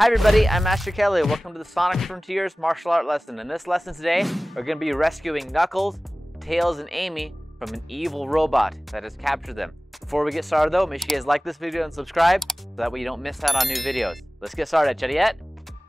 Hi everybody, I'm Master Kelly. Welcome to the Sonic Frontiers martial art lesson. In this lesson today, we're gonna to be rescuing Knuckles, Tails, and Amy from an evil robot that has captured them. Before we get started though, make sure you guys like this video and subscribe so that way you don't miss out on new videos. Let's get started. Ready yet?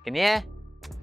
Can ya?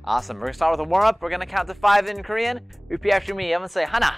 Awesome. We're gonna start with a warm-up. We're gonna count to five in Korean. Repeat after me. I'm gonna say Hana,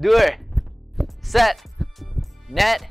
Doer, Set, Net,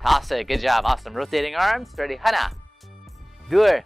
Tase. Good job. Awesome. Rotating arms. Ready? Hana, Doer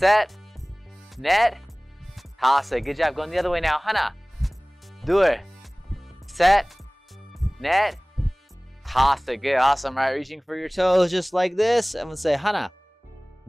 set, net, Hasa. Good job. Going the other way now. Hana. Do it. Set, net, Hasa. Good. Awesome. All right. Reaching for your toes just like this. I'm going to say Hana.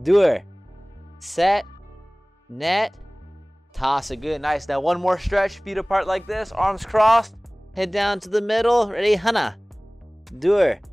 Do it. Set, net, Tasa. Good. Nice. Now one more stretch. Feet apart like this. Arms crossed. Head down to the middle. Ready? Hana. Do it.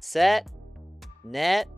Set, net,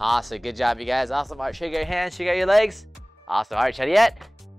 Awesome. Good job, you guys. Awesome. All right, shake your hands, shake out your legs. Awesome. All right, chariot.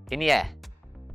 Kenya.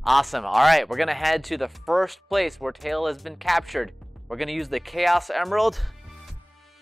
Awesome. All right, we're to head to the first place where Tail has been captured. We're to use the Chaos Emerald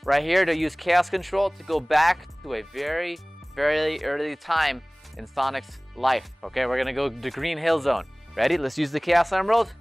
right here to use Chaos Control to go back to a very, very early time in Sonic's life. Okay, we're to go to Green Hill Zone. Ready? Let's use the Chaos Emerald.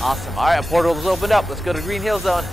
Awesome. All right, a portal is opened up. Let's go to Green Hill Zone.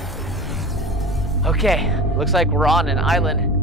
Okay, looks like we're on an island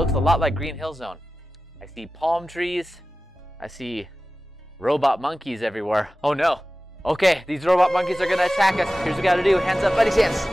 looks a lot like Green Hill Zone. I see palm trees. I see robot monkeys everywhere. Oh no. Okay, these robot monkeys are gonna attack us. Here's what we gotta do. Hands up, buddy hands.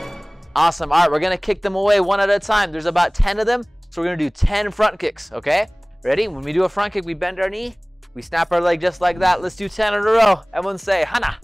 Awesome. All right, we're gonna kick them away one at a time. There's about 10 of them, so we're gonna do 10 front kicks, okay? Ready? When we do a front kick, we bend our knee, we snap our leg just like that. Let's do 10 in a row. Everyone say, Hana.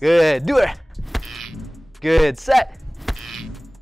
Good, do it. Good, set.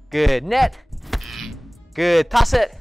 Good, net. Good, toss it.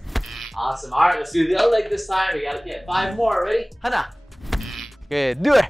Awesome. All right, let's do the other leg this time. We gotta get five more. Ready? Hana. Good. Do it.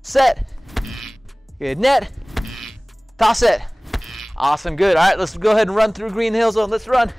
Set. Good. Net. Toss it. Awesome. Good. All right, let's go ahead and run through Green Hill Zone. Let's run.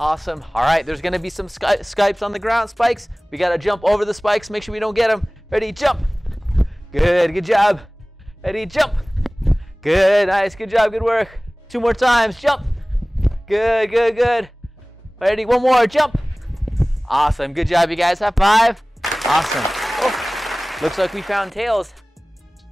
Awesome. All right, there's gonna be some Skypes on the ground, spikes. We gotta jump over the spikes. Make sure we don't get them. Ready? Jump. Good. Good job. Ready? Jump. Good. Nice. Good job. Good work. Two more times. Jump. Good. Good. Good. Ready? One more. Jump. Awesome. Good job, you guys. High five. Awesome. Oh, looks like we found Tails.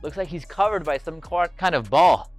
Looks like he's covered by some kind of ball.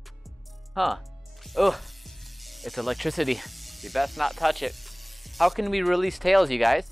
Huh. Oh, it's electricity. We best not touch it. How can we release Tails, you guys?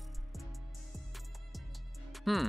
Hmm.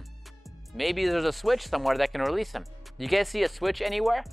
Maybe there's a switch somewhere that can release him. You guys see a switch anywhere?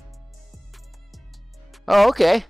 Oh, okay.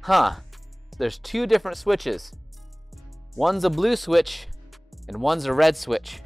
Huh. There's two different switches. One's a blue switch and one's a red switch.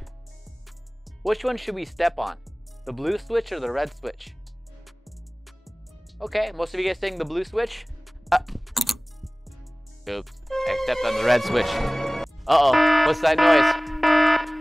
Which one should we step on? The blue switch or the red switch? Okay, most of you guys saying the blue switch? Uh, oops, I stepped on the red switch. Uh-oh, what's that noise?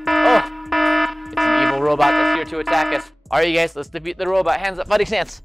Oh, it's an evil robot that's here to attack us. All right, you guys, let's defeat the robot. Hands up, fighting stance.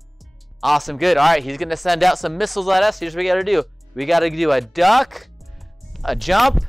Awesome, good. All right, he's gonna send out some missiles at us. Here's what we gotta do. We gotta do a duck, a jump,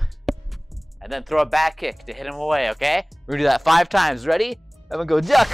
and then throw a back kick to hit him away, okay? We're gonna do that five times. Ready? I'm gonna go duck,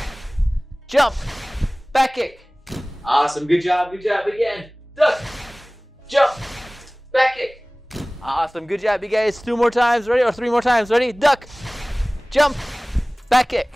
jump, back kick. Awesome, good job, good job again. Duck, jump, back kick. Awesome, good job, you guys. Two more times, ready? Or three more times, ready? Duck, jump, back kick.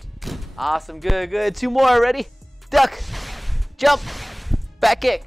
Awesome, good, good. Two more, ready? Duck, jump, back kick.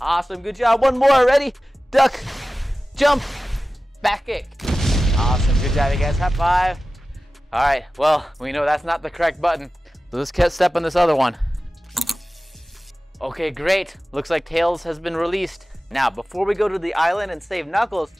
Awesome, good job. One more, ready? Duck, jump, back kick. Good job, you guys. High five. All right, well, we know that's not the correct button. So let's get step on this other one. Okay, great. Looks like Tails has been released. Now, before we go to the island and save Knuckles,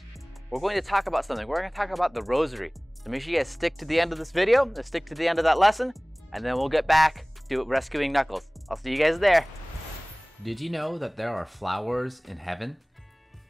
we're going to talk about something. We're going to talk about the rosary. So make sure you guys stick to the end of this video, stick to the end of that lesson, and then we'll get back to rescuing Knuckles. I'll see you guys there. Did you know that there are flowers in heaven?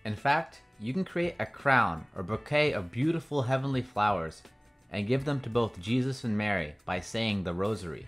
In fact, you can create a crown or bouquet of beautiful heavenly flowers and give them to both Jesus and Mary by saying the Rosary.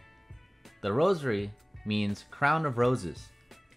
The Rosary means crown of roses,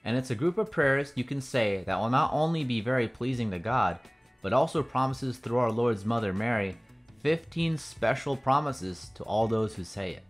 and it's a group of prayers you can say that will not only be very pleasing to God, but also promises through our Lord's Mother Mary 15 special promises to all those who say it.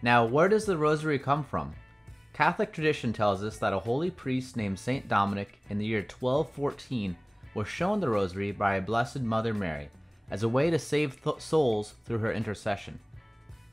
Now, where does the Rosary come from? Catholic tradition tells us that a holy priest named Saint Dominic in the year 1214 was shown the rosary by a Blessed Mother Mary, as a way to save th- souls through her intercession.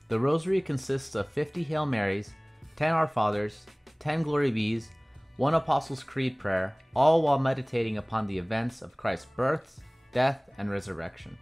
The rosary consists of 50 Hail Marys, 10 Our Fathers, 10 Glory Be's, one Apostles' Creed prayer, all while meditating upon the events of Christ's birth, death, and resurrection.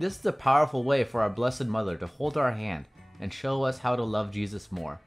This is a powerful way for our Blessed Mother to hold our hand and show us how to love Jesus more.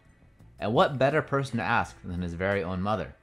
And what better person to ask than his very own mother?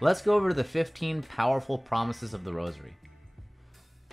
Let's go over the 15 powerful promises of the Rosary.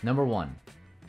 Number 1.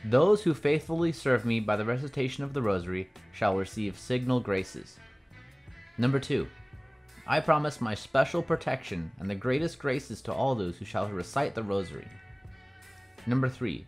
Those who faithfully serve me by the recitation of the Rosary shall receive signal graces. Number 2. I promise my special protection and the greatest graces to all those who shall recite the Rosary. Number 3.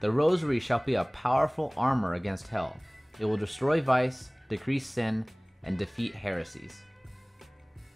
The Rosary shall be a powerful armor against hell. It will destroy vice, decrease sin, and defeat heresies.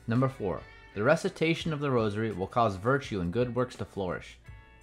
Number 4. The recitation of the Rosary will cause virtue and good works to flourish.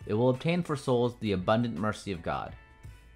It will obtain for souls the abundant mercy of God.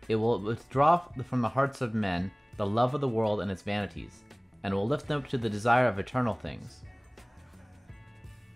It will withdraw from the hearts of men the love of the world and its vanities, and will lift them up to the desire of eternal things.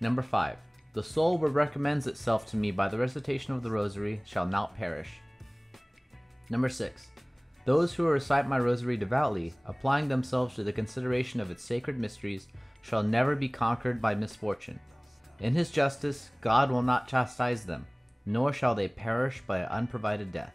Number 5. The soul which recommends itself to me by the recitation of the Rosary shall not perish. Number 6. Those who recite my Rosary devoutly, applying themselves to the consideration of its sacred mysteries, shall never be conquered by misfortune. In his justice, God will not chastise them, nor shall they perish by unprovided death,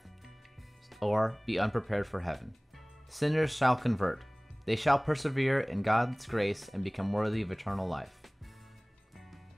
or be unprepared for heaven. Sinners shall convert. They shall persevere in God's grace and become worthy of eternal life.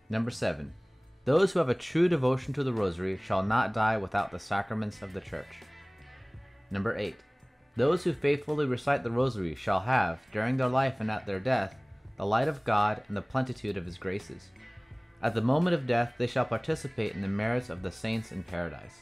Number 7. Those who have a true devotion to the Rosary shall not die without the sacraments of the Church. Number 8. Those who faithfully recite the Rosary shall have, during their life and at their death, the light of God and the plenitude of His graces. At the moment of death, they shall participate in the merits of the saints in paradise.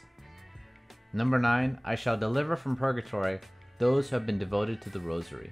Number 9. I shall deliver from purgatory those who have been devoted to the Rosary.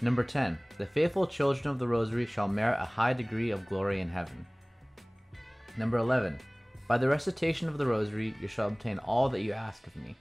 Number 10. The faithful children of the Rosary shall merit a high degree of glory in heaven. Number 11. By the recitation of the Rosary, you shall obtain all that you ask of me.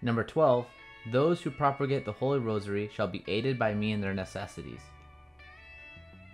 Number 12. Those who propagate the Holy Rosary shall be aided by me in their necessities.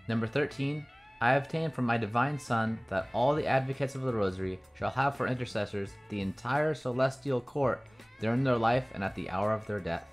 Number 13. I obtain from my divine Son that all the advocates of the Rosary shall have for intercessors the entire celestial court during their life and at the hour of their death.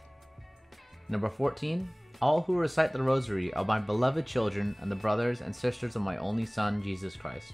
Number 14. All who recite the Rosary are my beloved children and the brothers and sisters of my only Son, Jesus Christ.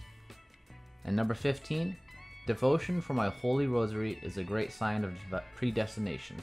And number 15. Devotion for my Holy Rosary is a great sign of predestination.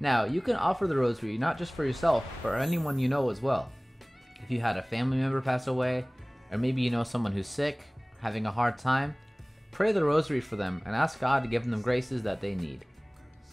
Now, you can offer the Rosary not just for yourself, but for anyone you know as well. If you had a family member pass away, or maybe you know someone who's sick, having a hard time, pray the Rosary for them and ask God to give them graces that they need.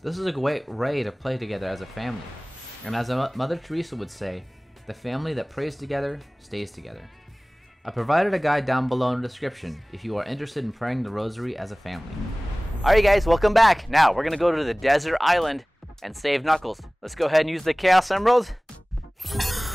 This is a great way to play together as a family. And as Mother Teresa would say, the family that prays together stays together. I provided a guide down below in the description if you are interested in praying the rosary as a family. Alright guys, welcome back. Now we're gonna go to the desert island and save Knuckles. Let's go ahead and use the Chaos Emeralds.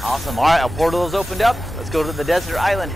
Awesome, alright, our portal is opened up. Let's go to the desert island.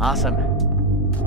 Awesome.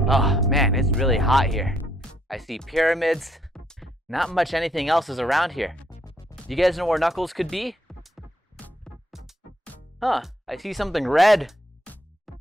Oh man, it's really hot here. I see pyramids. Not much anything else is around here. Do you guys know where Knuckles could be? Huh, I see something red.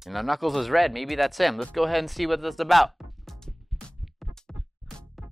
You know, Knuckles is red. Maybe that's him. Let's go ahead and see what this is about.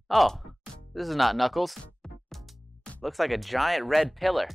Oh, this is not Knuckles. Looks like a giant red pillar.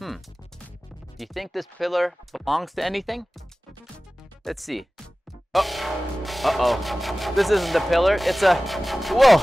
Hmm. Do you think this pillar belongs to anything? Let's see. Oh, uh-oh. This isn't the pillar. It's a, whoa.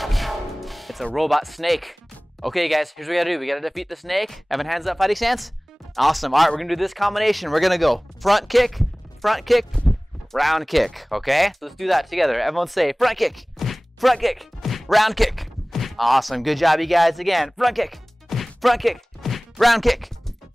It's a robot snake. Okay, guys, here's what we gotta do. We gotta defeat the snake. Having hands up fighting stance. Awesome. All right, we're gonna do this combination. We're gonna go front kick, front kick, round kick. Okay, so let's do that together. Everyone say front kick, front kick, round kick. Awesome. Good job, you guys. Again, front kick, front kick, round kick.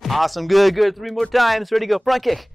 Awesome. Good, good. Three more times. Ready, go. Front kick,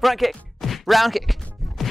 front kick, round kick.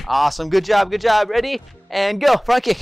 Awesome. Good job, good job. Ready, and go. Front kick,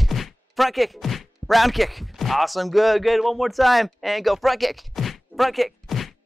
front kick, round kick. Awesome, good, good. One more time, and go front kick, front kick,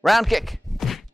round kick.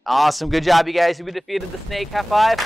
Awesome, good job, you guys. We defeated the snake. High five.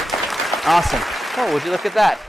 Awesome. Oh, would you look at that?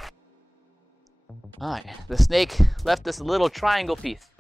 All right, the snake left us a little triangle piece.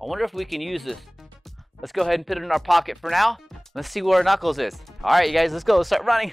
I wonder if we can use this. Let's go ahead and put it in our pocket for now. Let's see where our Knuckles is. All right, you guys, let's go. Let's start running.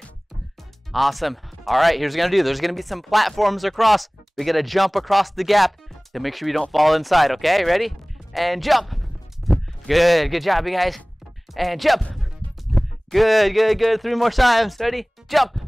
Awesome. All right, here's what we're gonna do. There's gonna be some platforms across. We gotta jump across the gap to make sure we don't fall inside, okay? Ready? And jump. Good, good job, you guys. And jump. Good, good, good. Three more times. Ready? Jump.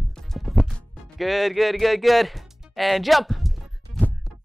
Good, good, good, good. And jump.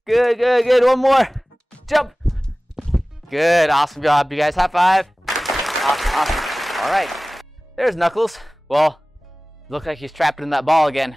Good, good, good. One more. Jump. Good, awesome job, you guys. High five. Awesome, awesome. All right, there's Knuckles. Well, look like he's trapped in that ball again.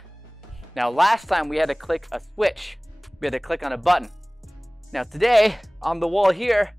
Now, last time we had to click a switch. We had to click on a button. Now today, on the wall here,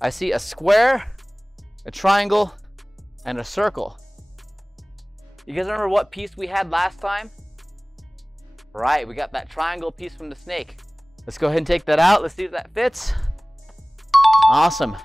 I see a square, a triangle, and a circle. You guys remember what piece we had last time? Right, we got that triangle piece from the snake. Let's go ahead and take that out. Let's see if that fits. Awesome.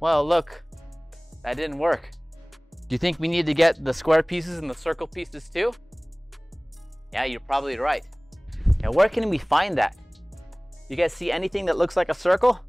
Well, look, that didn't work. Do you think we need to get the square pieces and the circle pieces too? Yeah, you're probably right. Now, where can we find that? You guys see anything that looks like a circle?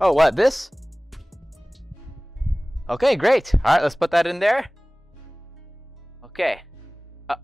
Oh, what, this? Okay, great. All right, let's put that in there. Okay. Uh,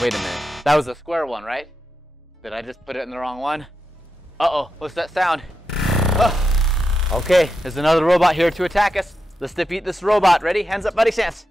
wait a minute. That was a square one, right? Did I just put it in the wrong one? Uh-oh, what's that sound? Oh. Okay, there's another robot here to attack us. Let's defeat this robot. Ready? Hands up, buddy stance.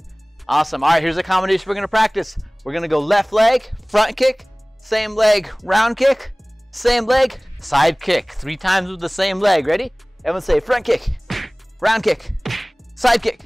Awesome. All right, here's a combination we're gonna practice. We're gonna go left leg, front kick, same leg, round kick, same leg, side kick. Three times with the same leg. Ready? Everyone say front kick, round kick, side kick.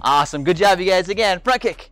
Awesome. Good job, you guys. Again, front kick,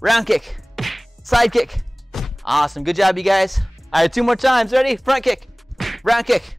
round kick, side kick. Awesome. Good job, you guys. All right, two more times. Ready? Front kick, round kick,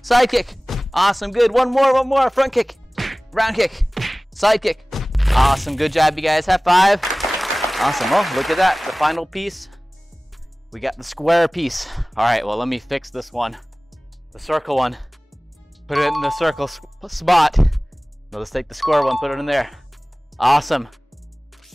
side kick. Awesome. Good. One more, one more. Front kick, round kick, side kick. Awesome. Good job, you guys. High five. Awesome. Oh, look at that. The final piece. We got the square piece. All right, well, let me fix this one. The circle one. Put it in the circle spot. Now let's take the square one, put it in there. Awesome.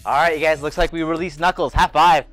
All right, you guys, looks like we released Knuckles. High five.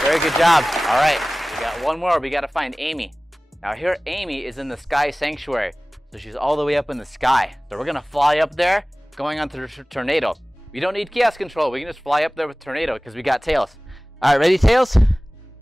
Very good job. All right, we got one more. We got to find Amy. Now here, Amy is in the Sky Sanctuary. So she's all the way up in the sky. So we're to fly up there, going on to tornado. We don't need chaos control. We can just fly up there with tornado because we got Tails. All right, ready, Tails?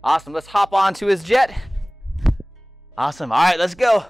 Awesome. Let's hop onto his jet. Awesome. All right, let's go.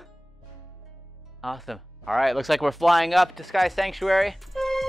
Awesome. All right, looks like we're flying up to Sky Sanctuary.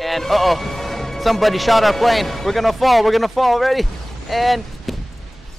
And uh-oh, somebody shot our plane. We're gonna fall, we're gonna fall, ready? And,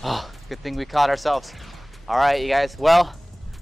oh, good thing we caught ourselves. All right, you guys, well,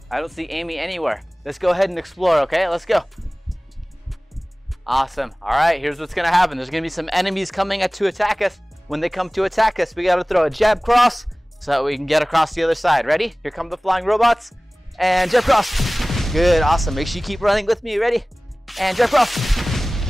I don't see Amy anywhere. Let's go ahead and explore, okay? Let's go. Awesome. All right, here's what's gonna happen. There's gonna be some enemies coming to attack us. When they come to attack us, we gotta throw a jab cross so that we can get across the other side. Ready? Here come the flying robots. And jab cross. Good, awesome. Make sure you keep running with me. Ready? And jab cross.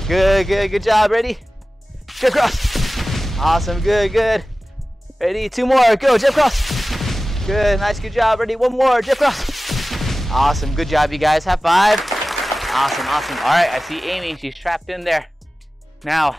Good, good, good job. Ready? Jab cross. Awesome, good, good. Ready? Two more. Go, jab cross. Good, nice, good job. Ready? One more. Jab cross. Awesome, good job, you guys. Have five. Awesome, awesome. All right, I see Amy. She's trapped in there. Now,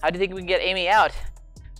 how do you think we can get Amy out?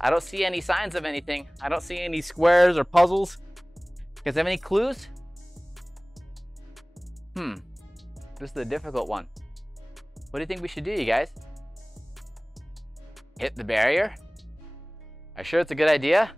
I don't see any signs of anything. I don't see any squares or puzzles. You guys have any clues? Hmm, this is a difficult one. What do you think we should do, you guys? Hit the barrier? Are you sure it's a good idea?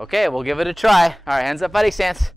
Okay, we'll give it a try. All right, hands up fighting stance.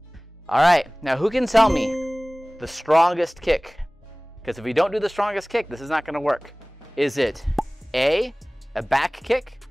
All right, now who can tell me the strongest kick? Because if we don't do the strongest kick, this is not gonna work. Is it A, a back kick,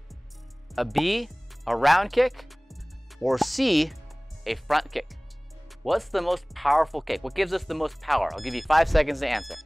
a B, a round kick, or C, a front kick? What's the most powerful kick? What gives us the most power? I'll give you five seconds to answer.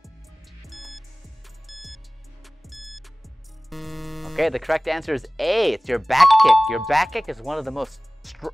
Okay, the correct answer is A. It's your back kick. Your back kick is one of the most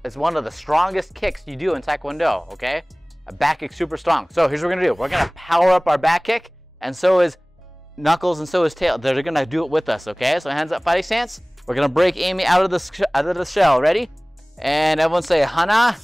is one of the strongest kicks you do in Taekwondo. Okay, a back kick super strong. So here's what we're gonna do. We're gonna power up our back kick, and so is Knuckles and so is Tail. They're gonna do it with us. Okay, so hands up, fighting stance. We're gonna break Amy out of the out of the shell. Ready? And everyone say Hana,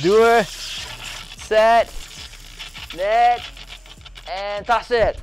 Dur, Set, Net, and toss it.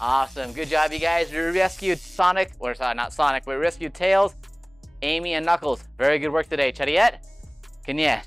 Awesome. Good job, you guys. We rescued Sonic, or sorry, not Sonic, we rescued Tails, Amy and Knuckles. Very good work today. Chariette, Kanye.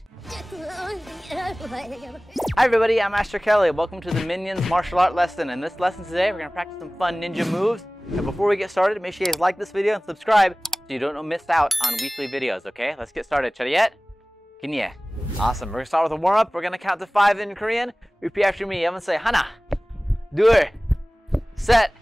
Hi everybody, I'm Master Kelly. Welcome to the Minions Martial Art Lesson. In this lesson today, we're gonna practice some fun ninja moves. And before we get started, make sure you guys like this video and subscribe so you don't miss out on weekly videos, okay? Let's get started. Chariette, Kanye. Awesome, we're gonna start with a warm-up. We're gonna count to five in Korean. Repeat after me. I'm gonna say, Hana, Doer, Set,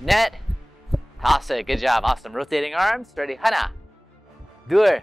Net, Toss it. Good job. Awesome. Rotating arms. Ready. Hana. Dur.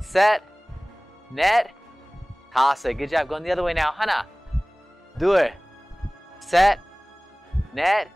Set. Net. Toss it. Good job. Going the other way now. Hana. Dur. Set. Net.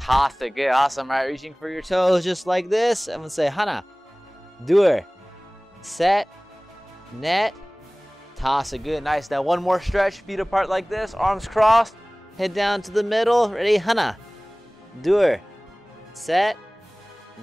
Toss it. Good. Awesome. All right. Reaching for your toes just like this. I'm going to say Hana. Dur. Set. Net. Toss it. Good. Nice. Now one more stretch. Feet apart like this. Arms crossed. Head down to the middle. Ready. Hana. Dur set,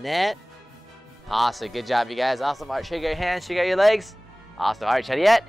net. Awesome, good job, you guys. Awesome, all right, shake out your hands, shake out your legs. Awesome, all right, Chariot,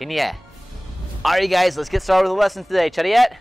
in. All right, you guys, let's get started with the lesson today, Chariot.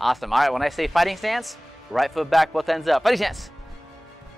Awesome, all right, when I say fighting stance, right foot back, both ends up, fighting stance.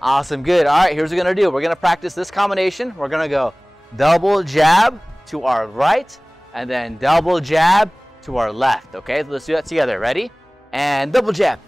Awesome, good, all right, here's what we're gonna do. We're gonna practice this combination. We're gonna go double jab to our right, and then double jab to our left, okay? Let's do that together, ready? And double jab.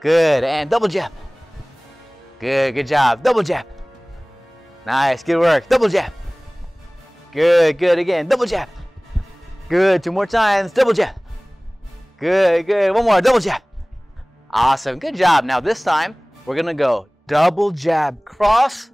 Good, and double jab. Good. Good job. Double jab. Nice. Good work. Double jab. Good. Good. Again. Double jab. Good. Two more times. Double jab. Good. Good. One more. Double jab. Awesome. Good job. Now this time we're gonna go double jab cross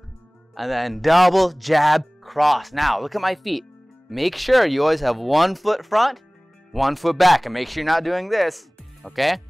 and then double jab cross. Now look at my feet. Make sure you always have one foot front, one foot back, and make sure you're not doing this. Okay?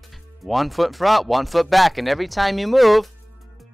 One foot front, one foot back, and every time you move,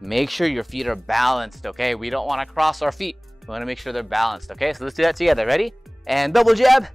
make sure your feet are balanced. Okay? We don't want to cross our feet. We want to make sure they're balanced. Okay? So let's do that together. Ready? And double jab,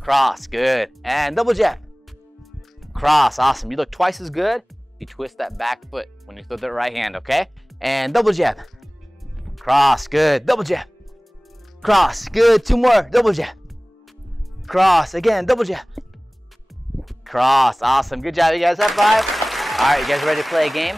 cross. Good. And double jab, cross. Awesome. You look twice as good. You twist that back foot when you throw that right hand. Okay? And double jab, cross. Good. Double jab, cross. Good. Two more. Double jab, cross. Again. Double jab, cross. Awesome. Good job, you guys. High five. All right, you guys ready to play a game?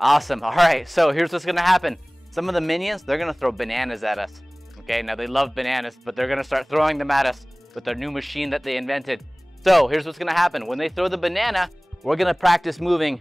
Awesome. All right, so here's what's gonna happen. Some of the minions, they're gonna throw bananas at us. Okay, now they love bananas, but they're gonna start throwing them at us with their new machine that they invented. So here's what's gonna happen. When they throw the banana, we're gonna practice moving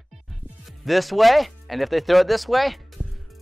this way, and if they throw it this way,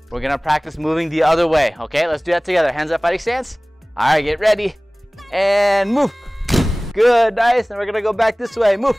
we're gonna practice moving the other way. Okay, let's do that together. Hands up, fighting stance. All right, get ready, and move. Good, nice. And we're gonna go back this way. Move.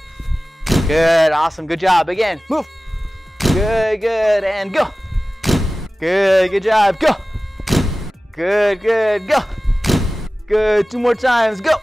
Good, awesome, good job. Again, move. Good, good, and go. Good, good job. Go. Good, good, go. Good, two more times. Go.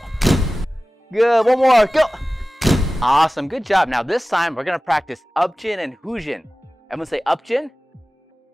Good, one more. Go. Awesome, good job. Now this time we're gonna practice upjin and hujin. Everyone say upjin.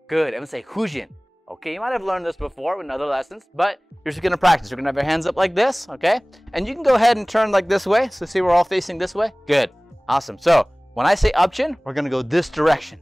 Good. Everyone say hujin. Okay, you might have learned this before in other lessons, but you're just gonna practice. You're gonna have your hands up like this, okay? And you can go ahead and turn like this way. So see we're all facing this way. Good. Awesome. So when I say upchin, we're gonna go this direction.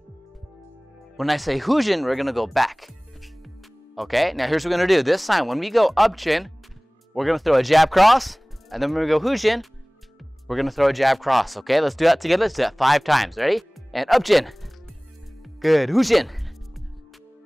When I say hujin, we're gonna go back. Okay, now here's what we're gonna do. This time, when we go upchin, we're gonna throw a jab cross, and then when we go hujin, we're gonna throw a jab cross. Okay, let's do that together. Let's do that five times. Ready? And upchin, Good. Hujin.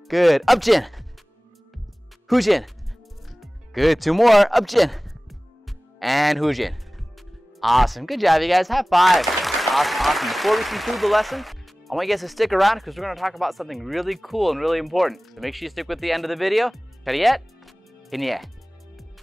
Good. upchin, Hujin. Good. Two more. upchin, And hujin. Awesome. Good job, you guys. High five. Awesome. Awesome. Before we conclude the lesson, I want you guys to stick around because we're going to talk about something really cool and really important. So make sure you stick with the end of the video. Chariet? Hinya.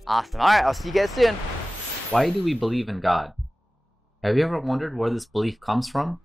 Awesome. All right. I'll see you guys soon. Why do we believe in God? Have you ever wondered where this belief comes from?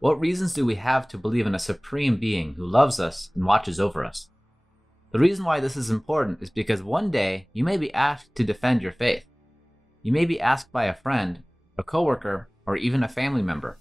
What reasons do we have to believe in a supreme being who loves us and watches over us? The reason why this is important is because one day you may be asked to defend your faith. You may be asked by a friend, a coworker, or even a family member.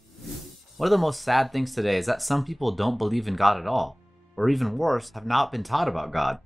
One of the most sad things today is that some people don't believe in God at all, or even worse, have not been taught about God.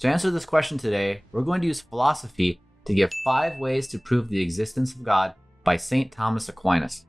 To answer this question today, we're going to use philosophy to give five ways to prove the existence of God by St. Thomas Aquinas.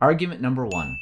Argument number one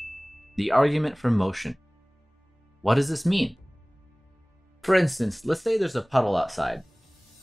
the argument for motion. What does this mean? For instance, let's say there's a puddle outside.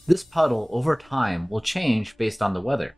This puddle, over time, will change based on the weather.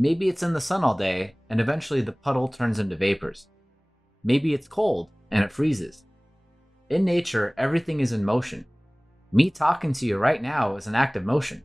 Maybe it's in the sun all day, and eventually the puddle turns into vapors. Maybe it's cold, and it freezes. In nature, everything is in motion. Me talking to you right now is an act of motion.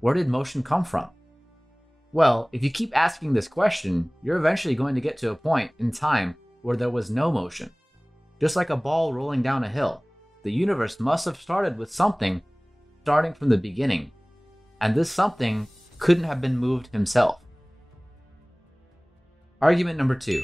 Where did motion come from? Well, if you keep asking this question, you're eventually going to get to a point in time where there was no motion. Just like a ball rolling down a hill, the universe must have started with something starting from the beginning, and this something couldn't have been moved himself. Argument number two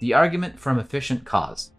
the argument from efficient cause.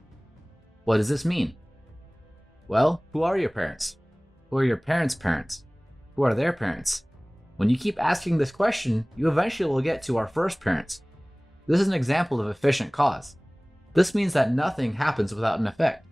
What does this mean? Well, who are your parents? Who are your parents' parents? Who are their parents? When you keep asking this question, you eventually will get to our first parents. This is an example of efficient cause. This means that nothing happens without an effect.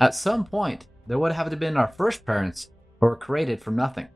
At some point, there would have to been our first parents who were created from nothing.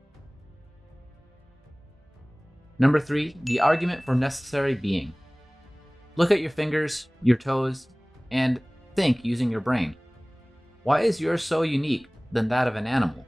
Number three, the argument for necessary being. Look at your fingers, your toes, and think using your brain. Why is yours so unique than that of an animal?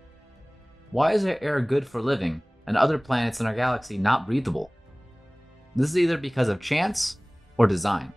Why is our air good for living and other planets in our galaxy not breathable? This is either because of chance or design.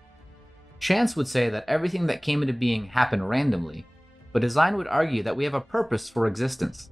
Chance would say that everything that came into being happened randomly, but design would argue that we have a purpose for existence.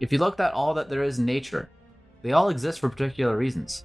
If you looked at all that there is in nature, they all exist for particular reasons.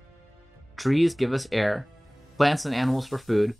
Trees give us air, plants and animals for food,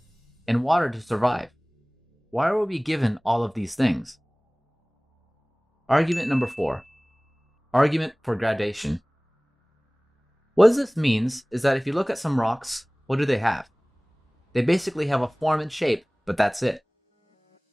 and water to survive. Why were we given all of these things? Argument number four Argument for gradation. What this means is that if you look at some rocks, what do they have? They basically have a form and shape, but that's it.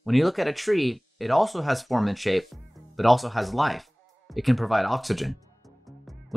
When you look at a tree, it also has form and shape, but also has life. It can provide oxygen.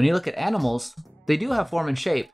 When you look at animals, they do have form and shape,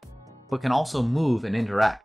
but can also move and interact.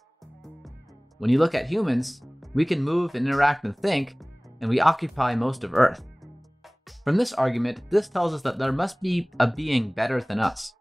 When you look at humans, we can move and interact and think, and we occupy most of Earth. From this argument, this tells us that there must be a being better than us.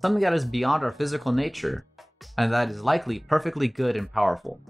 Something that is beyond our physical nature, and that is likely perfectly good and powerful.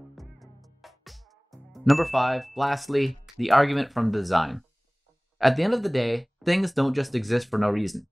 Number 5, lastly, the argument from design. At the end of the day, things don't just exist for no reason.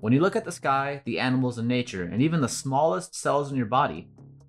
When you look at the sky, the animals in nature, and even the smallest cells in your body,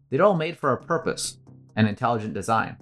they're all made for a purpose and intelligent design.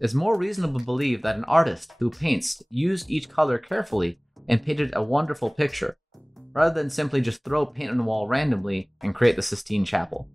It's more reasonable to believe that an artist who paints used each color carefully and painted a wonderful picture, rather than simply just throw paint on the wall randomly and create the Sistine Chapel.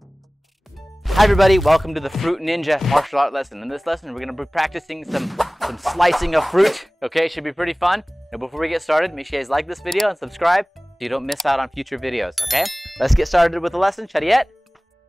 Hi everybody, welcome to the Fruit Ninja martial art lesson. In this lesson, we're gonna be practicing some, some slicing of fruit. Okay, it should be pretty fun. Now before we get started, make sure you guys like this video and subscribe so you don't miss out on future videos, okay? Let's get started with the lesson. Chariot,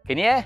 can you?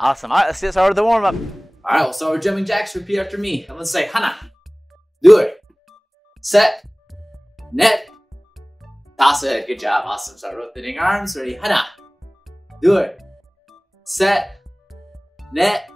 Awesome, all right, let's get started with the warm-up. All right, we'll start with jumping jacks. Repeat after me. I'm gonna say Hana. Do it. Set. Net. Toss it. Good job. Awesome. Start rotating arms. Ready. Hana. Do it set, net,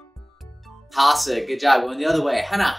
toss it. Good job. Going the other way. Hana.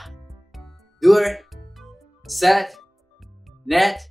Do it. Set, net,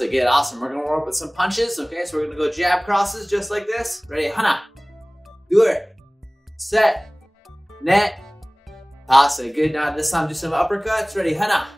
it. Good. Awesome. We're to warm up with some punches. Okay, so we're to go jab crosses just like this. Ready? Hana. Do it. Set, net, it. Good. Now this time do some uppercuts. Ready? Hana.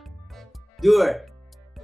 Do it.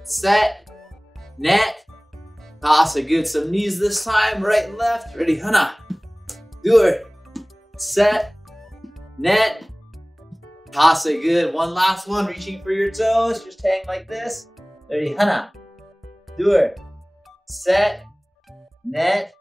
Set, net, it. Good. Some knees this time. Right and left. Ready? Hana. Do it. Set. Net. It good. One last one. Reaching for your toes. Just hang like this. Ready? Hana. Do it. Set. Net.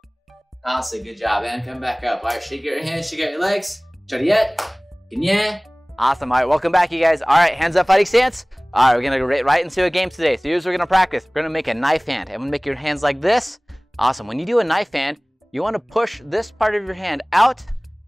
Awesome. Good job, man. come back up. All right, shake your hands, shake your legs. Chariot. Kenya. Awesome. All right, welcome back, you guys. All right, hands up fighting stance. All right, we're gonna go right, into a game today. So here's what we're gonna practice. We're gonna make a knife hand. I'm gonna make your hands like this. Awesome. When you do a knife hand, you want to push this part of your hand out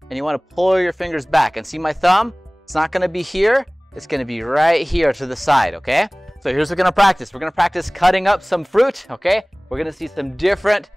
and you want to pull your fingers back. And see my thumb? It's not going to be here. It's going to be right here to the side, okay? So here's what we're to practice. We're to practice cutting up some fruit, okay? We're to see some different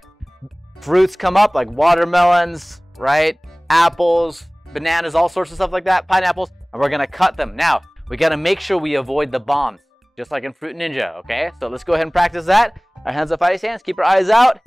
fruits come up like watermelons, right? Apples, bananas, all sorts of stuff like that, pineapples, and we're to cut them. Now, we got to make sure we avoid the bombs, just like in Fruit Ninja, okay? So let's go ahead and practice that. Our hands up, fighting hands. Keep our eyes out.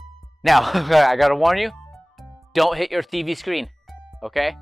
Now, I gotta warn you, don't hit your TV screen, okay?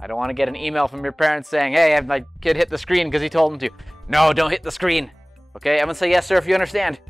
I don't want to get an email from your parents saying, hey, my kid hit the screen because he told him to. No, don't hit the screen, okay? I'm gonna say yes, sir, if you understand.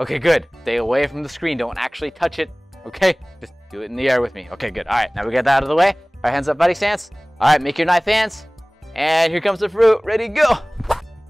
Okay, good. Stay away from the screen. Don't actually touch it, okay? Just do it in the air with me. Okay, good. All right, now we got that out of the way. All right, hands up, buddy stance. All right, make your knife hands. And here comes the fruit. Ready, go.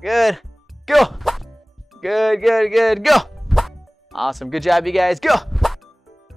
Good. Go. Good, good, good, go. Awesome. Good job, you guys. Go.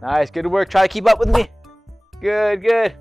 Nice, good work. Try to keep up with me. Good, good.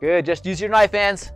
Good, just use your knife hands.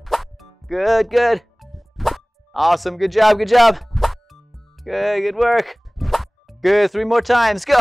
Good, good. Awesome, good job, good job. Good, good work. Good, three more times, go.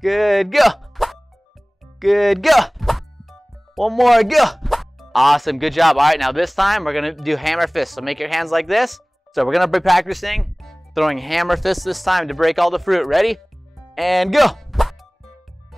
Good, go. Good, go. One more, go. Awesome, good job. All right, now this time we're gonna do hammer fist. So make your hands like this. So we're gonna be practicing throwing hammer fists this time to break all the fruit. Ready? And go.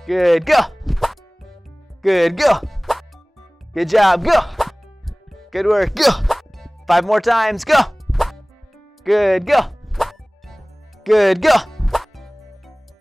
Good, go. Good, go. Good job, go. Good work, go. Five more times, go. Good, go. Good, go.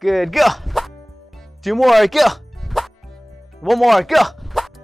Good, go. Two more, go. One more, go.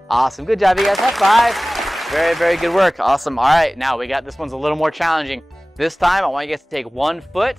Awesome, good job, you guys. High five. Very, very good work. Awesome. All right, now we got this one's a little more challenging. This time, I want you guys to take one foot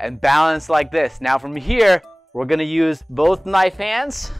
and balance like this. Now from here, we're gonna use both knife hands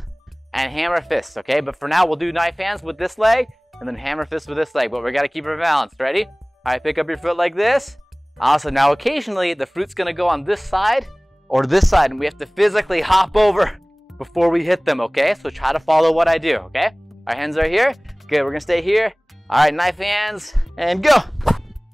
and hammer fists, okay? But for now, we'll do knife hands with this leg and then hammer fists with this leg, but we gotta keep our balance, Ready? All right, pick up your foot like this. Ah, awesome, now occasionally the fruit's gonna go on this side or this side and we have to physically hop over before we hit them, okay? So try to follow what I do, okay? Our hands are here. Good, we're gonna stay here. All right, knife hands and go.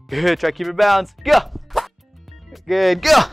Good, try to keep your balance. Go. Good, go.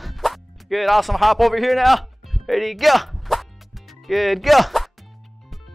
Good, awesome. Hop over here now. Ready, go. Good, go.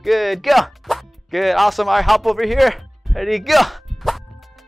Good, go. Good, awesome. All right, hop over here. Ready, go.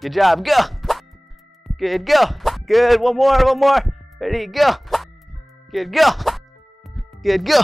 Good job, go. Good, go. Good, one more, one more. Ready, go. Good, go. Good, go.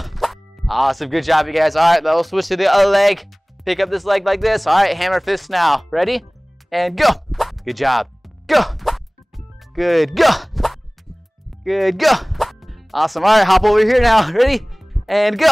Awesome, good job, you guys. All right, let's switch to the other leg. Pick up this leg like this. All right, hammer fist now. Ready? And go. Good job. Go. Good, go. Good, go. Awesome. All right, hop over here now. Ready? And go.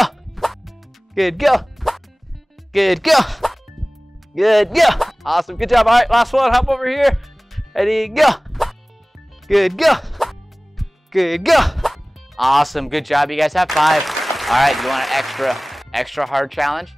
Good, go. Good, go. Good, go. Awesome. Good job. All right, last one. Hop over here. Ready, go. Good, go. Good, go. Awesome. Good job. You guys have five. All right, you want an extra, extra hard challenge?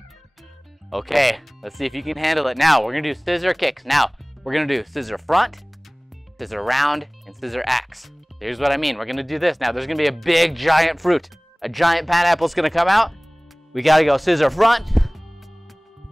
Okay, let's see if you can handle it. Now, we're gonna do scissor kicks. Now, we're gonna do scissor front, scissor round, and scissor axe. Here's what I mean. We're gonna do this. Now, there's gonna be a big, giant fruit. A giant pineapple's gonna come out. We gotta go scissor front,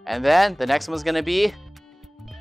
and then the next one's gonna be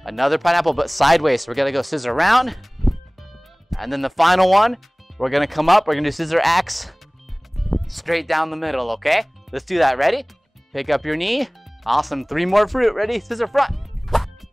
another pineapple, but sideways. So we're gonna go scissor round, and then the final one, we're gonna come up, we're gonna do scissor axe, straight down the middle, okay? Let's do that. Ready? Pick up your knee. Awesome. Three more fruit. Ready? Scissor front.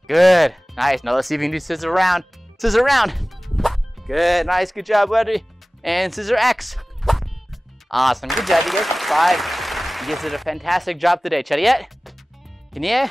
Good. Nice. Now let's see if you can do scissor round. Scissor round. Good. Nice. Good job, buddy. And scissor X. Awesome. Good job, you guys. Five. You guys did a fantastic job today. Chariot? Can you?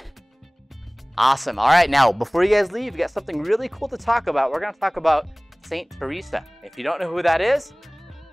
Awesome. All right. Now, before you guys leave, we got something really cool to talk about. We're to talk about St. Teresa. If you don't know who that is,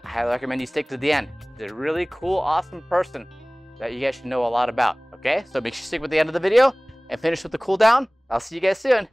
I highly recommend you stick to the end. She's a really cool, awesome person that you guys should know a lot about. Okay, so make sure you stick with the end of the video and finish with the cool down. I'll see you guys soon.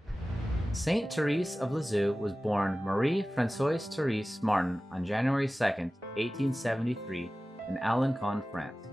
Saint Therese of Lisieux was born Marie Françoise Therese Martin on January 2nd, 1873, in Alencon, France.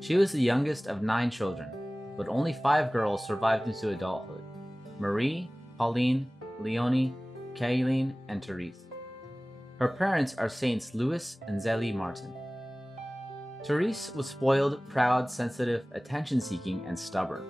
She was the youngest of nine children, but only five girls survived into adulthood Marie, Pauline, Leonie, Céline, and Therese. Her parents are Saints Louis and Zélie Martin. Therese was spoiled, proud, sensitive, attention seeking, and stubborn.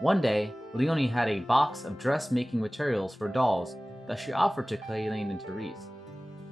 One day, Leonie had a box of dressmaking materials for dolls that she offered to Céline and Therese.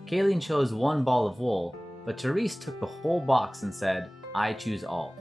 Céline chose one ball of wool, but Therese took the whole box and said, I choose all.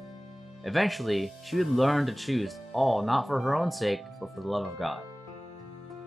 Eventually, she would learn to choose all not for her own sake, but for the love of God.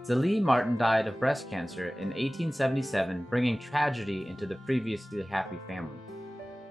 Zélie Martin died of breast cancer in 1877, bringing tragedy into the previously happy family.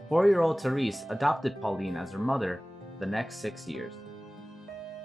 Four year old Therese adopted Pauline as her mother the next six years.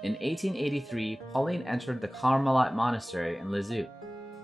In 1883, Pauline entered the Carmelite monastery in Lisieux.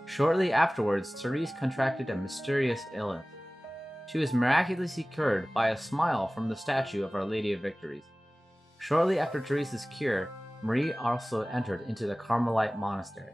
Shortly afterwards, Therese contracted a mysterious illness. She was miraculously cured by a smile from the statue of Our Lady of Victories. Shortly after Therese's cure, Marie also entered into the Carmelite monastery.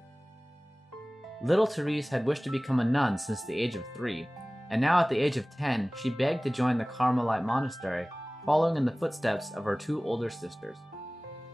Little Therese had wished to become a nun since the age of three, and now at the age of 10, she begged to join the Carmelite monastery, following in the footsteps of her two older sisters.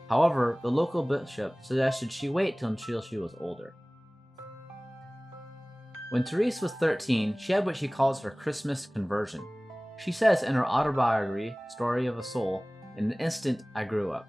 However, the local bishop suggested she wait until she was older. When Therese was 13, she had what she calls her Christmas conversion. She says in her autobiography, Story of a Soul, in an instant I grew up.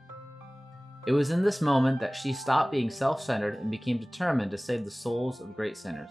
It was in this moment that she stopped being self centered and became determined to save the souls of great sinners.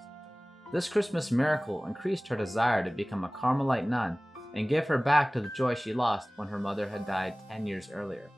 This Christmas miracle increased her desire to become a Carmelite nun and give her back to the joy she lost when her mother had died 10 years earlier.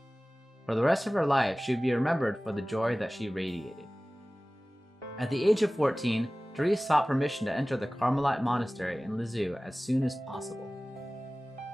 For the rest of her life, she would be remembered for the joy that she radiated. At the age of 14, Therese sought permission to enter the Carmelite monastery in Lisieux as soon as possible.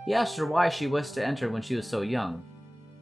He asked her why she wished to enter when she was so young.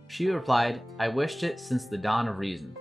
She replied, I wished it since the dawn of reason.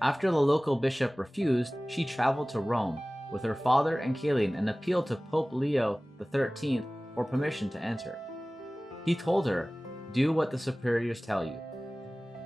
After the local bishop refused, she traveled to Rome with her father and Céline and appealed to Pope Leo XIII for permission to enter. He told her, Do what the superiors tell you.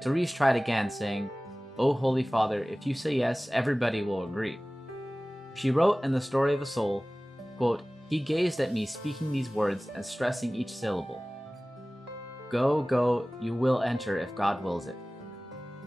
Therese tried again, saying, O Holy Father, if you say yes, everybody will agree. She wrote in The Story of a Soul, quote, He gazed at me speaking these words and stressing each syllable. Go, go, you will enter if God wills it.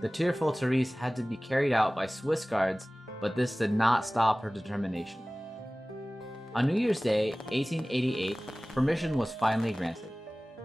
The tearful Therese had to be carried out by Swiss guards, but this did not stop her determination. On New Year's Day, 1888, permission was finally granted.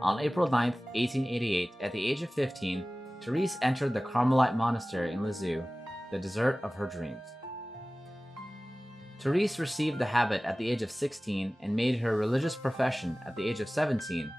On April 9, 1888, at the age of 15, Therese entered the Carmelite monastery in Lisieux, the desert of her dreams. Therese received the habit at the age of 16 and made her religious profession at the age of 17.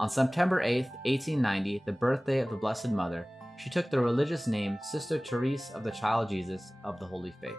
On September 8, 1890, the birthday of the Blessed Mother, she took the religious name Sister Therese of the Child Jesus of the Holy Face.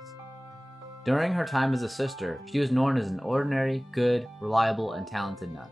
During her time as a sister, she was known as an ordinary, good, reliable, and talented nun.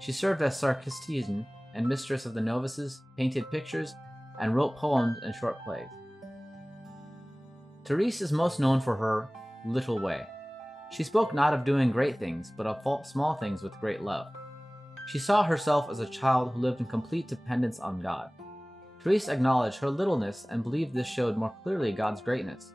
She served as sacristan and mistress of the novices, painted pictures, and wrote poems and short plays. Therese is most known for her little way. She spoke not of doing great things, but of small things with great love. She saw herself as a child who lived in complete dependence on God. Therese acknowledged her littleness and believed this showed more clearly God's greatness.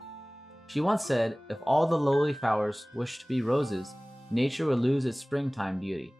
She once said, If all the lowly flowers wished to be roses, nature would lose its springtime beauty.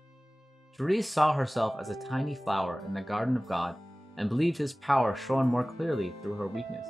Therese saw herself as a tiny flower in the garden of God and believed his power shone more clearly through her weakness.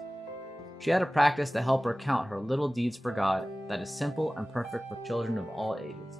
She had a practice to help her count her little deeds for God that is simple and perfect for children of all ages.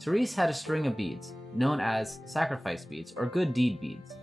Therese had a string of beads, known as sacrifice beads or good deed beads.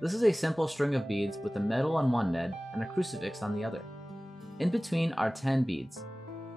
This is a simple string of beads with a medal on one end and a crucifix on the other. In between are 10 beads.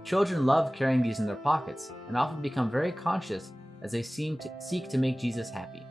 Children love carrying these in their pockets and often become very conscious as they seem to seek to make Jesus happy.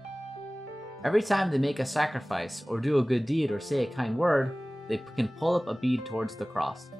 Every time they make a sacrifice or do a good deed or say a kind word, they can pull up a bead towards the cross.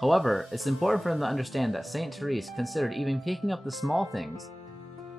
However, it's important for them to understand that St. Therese considered even picking up the small things,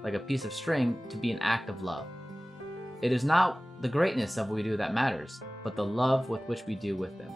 like a piece of string, to be an act of love. It is not the greatness of what we do that matters, but the love with which we do with them.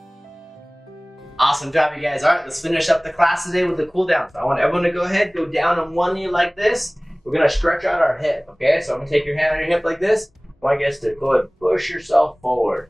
Awesome job, you guys. All right, let's finish up the class today with the cool down. So I want everyone to go ahead, go down on one knee like this. We're gonna stretch out our hip, okay? So I'm gonna take your hand on your hip like this. I want you guys to go ahead push yourself forward.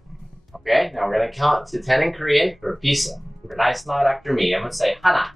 Okay, now we're gonna count to 10 in Korean for pisa. For a nice nod after me, I'm gonna say hana,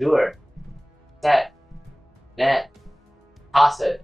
dur, set, net, Hasid,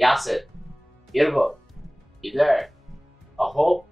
Yasid, Yirbuk, you there? A hope?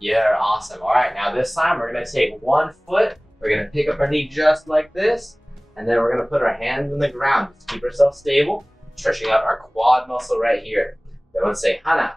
Yeah, awesome. All right, now this time we're gonna take one foot, we're gonna pick up our knee just like this, and then we're gonna put our hands on the ground to keep ourselves stable, stretching out our quad muscle right here. Everyone say Hana,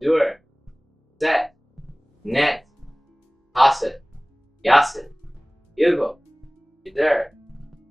doer, Set, Net, Hasid, Yasid, Ilgo, Yider,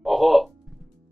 Oho,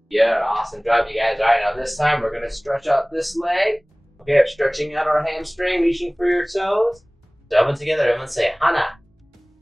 yeah, awesome job, you guys. All right, now this time we're gonna stretch out this leg. Okay, stretching out our hamstring, reaching for your toes. So everyone together, everyone say Hana,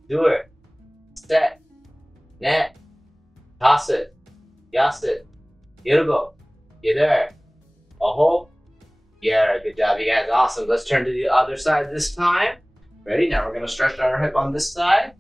do it, Step. net, toss it, yas it, go. you there, aho. Yeah, good job, you guys. Awesome. Let's turn to the other side this time. Ready? Now we're gonna stretch out our hip on this side.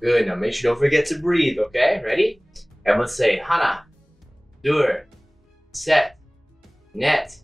Good. Now make sure you don't forget to breathe. Okay? Ready? Everyone say Hana. Dur, Set, Net,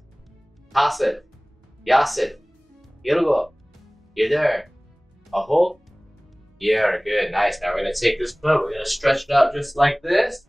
Hasset, Yaset, Ilgo, Yeder, Aho. Yeah, good, nice. Now we're gonna take this foot, we're gonna stretch it out just like this.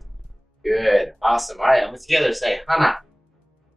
Good, awesome. All right, let's together say Hana,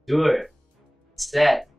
Dur, Set,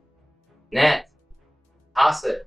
Net, Hasset,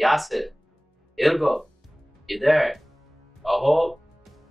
Yaset, Ilgo, Yeder, Aho.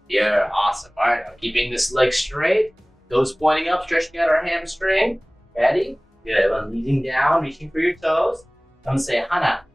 Yeah, awesome. All right, I'm keeping this leg straight. Toes pointing up, stretching out our hamstring. Ready? Good. One leaning down, reaching for your toes. Come say hana,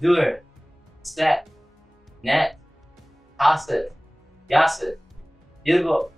dur, set, net, hasit, yasit, Yugo,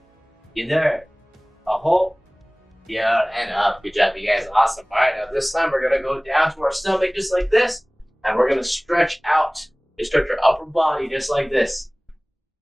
yider, aho, yeah, and up. Good job, you guys. Awesome. All right, now this time we're going to go down to our stomach just like this, and we're going to stretch out. Just stretch our upper body just like this.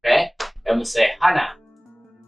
Okay? And we say hana,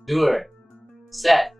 dur, set,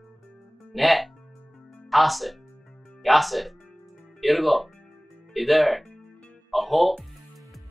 net, hasit, yasit, irgo, ider, aho.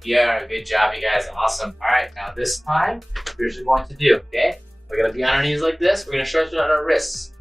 Yeah, good job, you guys. Awesome. All right, now this time, here's what we're going to do, okay? We're gonna be on our knees like this. We're gonna stretch out our wrists.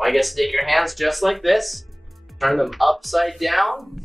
I guess take your hands just like this, turn them upside down,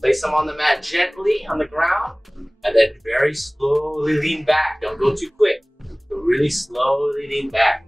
place them on the mat gently on the ground, and then very slowly lean back. Don't go too quick, but really slowly lean back.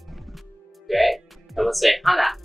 Okay? And let's say Hana,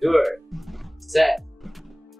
Dur, Set,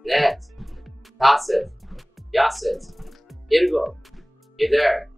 Net, Tasit, Yasit, Irgo, Ider,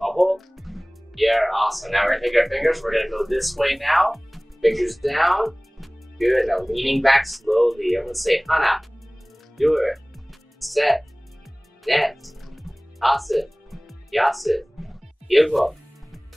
Aho. Yeah, awesome. Now we're gonna take our fingers, we're gonna go this way now. Fingers down, Good. Now leaning back slowly. I'm gonna say Hana, Dur, Set, Net, Asit, Yasit, Yugo,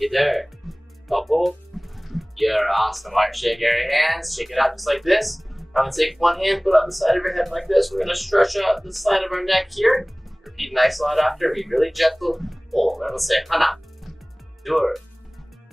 Ider, Couple. You're awesome. All right, shake your hands. Shake it out just like this. I'm gonna take one hand, put it on the side of your head like this. We're gonna stretch out the side of our neck here. Repeat nice loud after. Be really gentle. I'm gonna say Hana, Dur,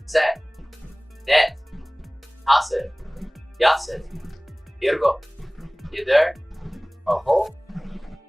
Set, Net, Asit, Yasin. Virgo. You there? Oh,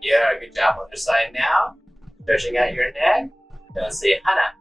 yeah, good job. Other side now. Stretching out your neck. Now say Hana.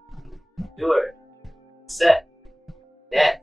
It. Set. Net.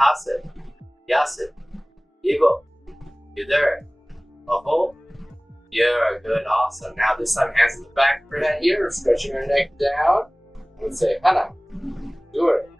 Hasid. Yasin. Virgo. You there? Oh, yeah, good, awesome. Now this time, hands in the back your head here, stretching your neck down. And say Hana. It.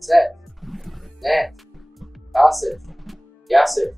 Set. Net. Asif, Yasif,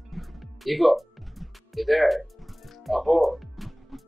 Igor, you there? Aho.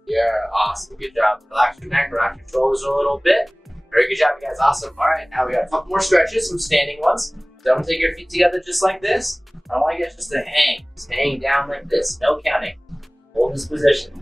Yeah, awesome. Good job. Relax your neck, relax your shoulders a little bit. Very good job, you guys. Awesome. All right, now we got a couple more stretches, some standing ones. Don't take your feet together just like this. I want you guys just to hang. Just hang down like this. No counting. Hold this position.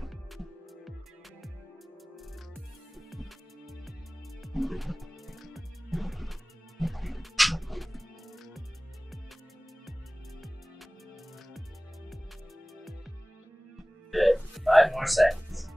Good. Five more seconds.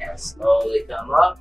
And slowly come up.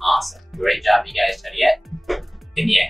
Awesome. Great job, you guys. Ready yet? Continue.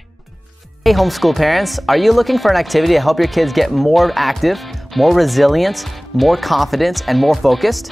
Hey homeschool parents, are you looking for an activity to help your kids get more active, more resilient, more confident, and more focused?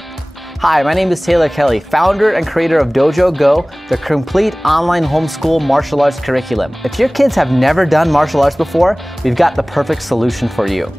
Hi, my name is Taylor Kelly, founder and creator of Dojo Go, the complete online homeschool martial arts curriculum. If your kids have never done martial arts before, we've got the perfect solution for you.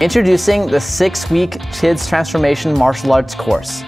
Introducing the six-week Kids Transformation Martial Arts course.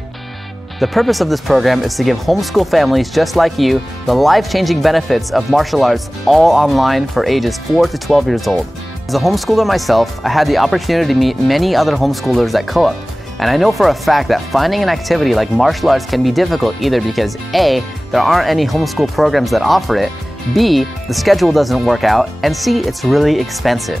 The purpose of this program is to give homeschool families just like you the life-changing benefits of martial arts all online for ages 4 to 12 years old. As a homeschooler myself, I had the opportunity to meet many other homeschoolers at co-op and I know for a fact that finding an activity like martial arts can be difficult either because A, there aren't any homeschool programs that offer it, B, the schedule doesn't work out, and C, it's really expensive.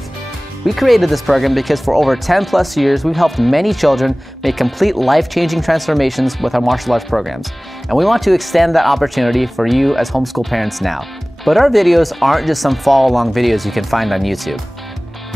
We created this program because for over 10 plus years, we've helped many children make complete life-changing transformations with our martial arts programs. And we want to extend that opportunity for you as homeschool parents now. But our videos aren't just some follow-along videos you can find on YouTube.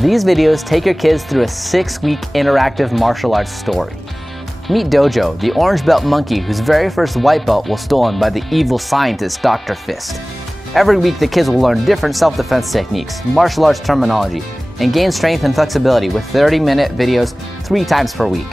These videos take your kids through a six-week interactive martial arts story. Meet Dojo, the orange belt monkey whose very first white belt was stolen by the evil scientist Dr. Fist. Every week the kids will learn different self-defense techniques, martial arts terminology, and gain strength and flexibility with 30-minute videos three times per week.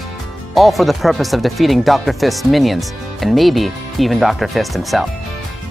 All for the purpose of defeating Dr. Fist's minions, and maybe even Dr. Fist himself.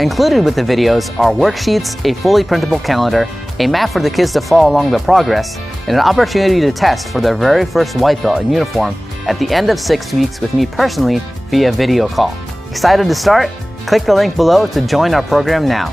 Included with the videos are worksheets, a fully printable calendar, a map for the kids to follow along their progress, and an opportunity to test for their very first white belt in uniform at the end of six weeks with me personally via video call. Excited to start? Click the link below to join our program now.